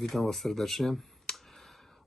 witam Was serdecznie.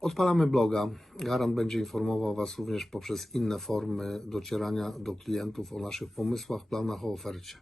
Odpalamy bloga. Garant będzie informował Was również poprzez inne formy docierania do klientów o naszych pomysłach, planach, o ofercie.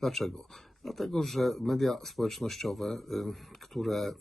Dlaczego? Dlatego, że media społecznościowe, y, które mm,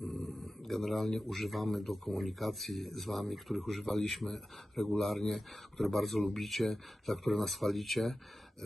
generalnie używamy do komunikacji z Wami, których używaliśmy regularnie, które bardzo lubicie, za które nas chwalicie, y,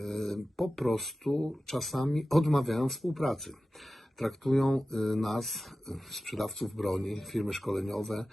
po prostu czasami odmawiają współpracy traktują y, nas, y, sprzedawców broni, firmy szkoleniowe,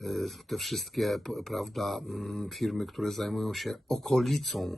y, te wszystkie, prawda, mm, firmy, które zajmują się okolicą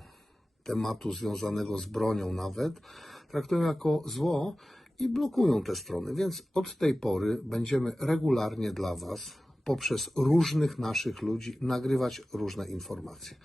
tematu związanego z bronią nawet, traktują jako zło i blokują te strony. Więc od tej pory będziemy regularnie dla Was poprzez różnych naszych ludzi nagrywać różne informacje.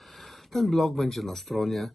Ten blog będzie na stronie.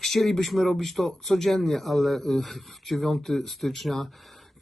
Chcielibyśmy robić to codziennie, ale y, 9 stycznia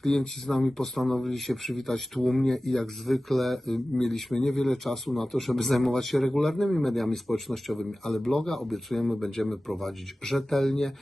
klienci z nami postanowili się przywitać tłumnie i jak zwykle y, mieliśmy niewiele czasu na to, żeby zajmować się regularnymi mediami społecznościowymi, ale bloga obiecujemy będziemy prowadzić rzetelnie.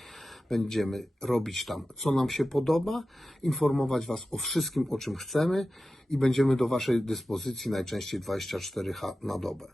Będziemy robić tam, co nam się podoba, informować Was o wszystkim, o czym chcemy i będziemy do Waszej dyspozycji najczęściej 24H na dobę.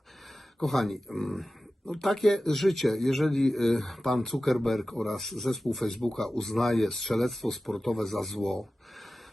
Kochani, mm, no takie życie, jeżeli y, pan Zuckerberg oraz zespół Facebooka uznaje strzelectwo sportowe za zło,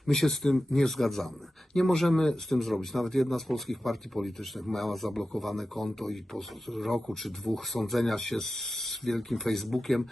my się z tym nie zgadzamy. Nie możemy z tym zrobić. Nawet jedna z polskich partii politycznych miała zablokowane konto i po roku czy dwóch sądzenia się z wielkim Facebookiem,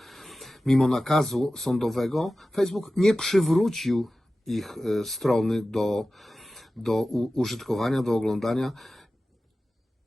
mimo nakazu sądowego, Facebook nie przywrócił ich y, strony do, do użytkowania, do oglądania.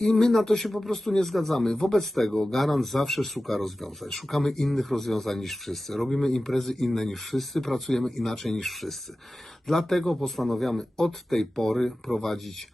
I my na to się po prostu nie zgadzamy. Wobec tego Garant zawsze szuka rozwiązań. Szukamy innych rozwiązań niż wszyscy. Robimy imprezy inne niż wszyscy, pracujemy inaczej niż wszyscy. Dlatego postanawiamy od tej pory prowadzić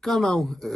kanał e,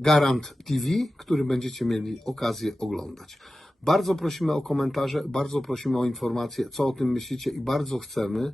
Garant TV, który będziecie mieli okazję oglądać. Bardzo prosimy o komentarze, bardzo prosimy o informacje, co o tym myślicie i bardzo chcemy,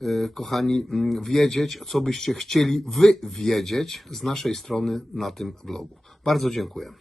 e, kochani, mm, wiedzieć, co byście chcieli wy wiedzieć z naszej strony na tym vlogu. Bardzo dziękuję.